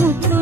முத்து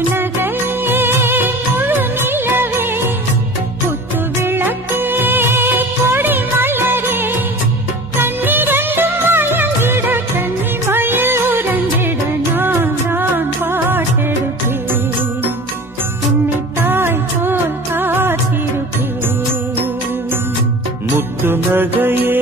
நகையே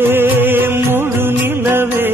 முழு நிலவே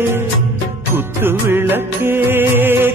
குத்து விளக்கே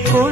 கொடி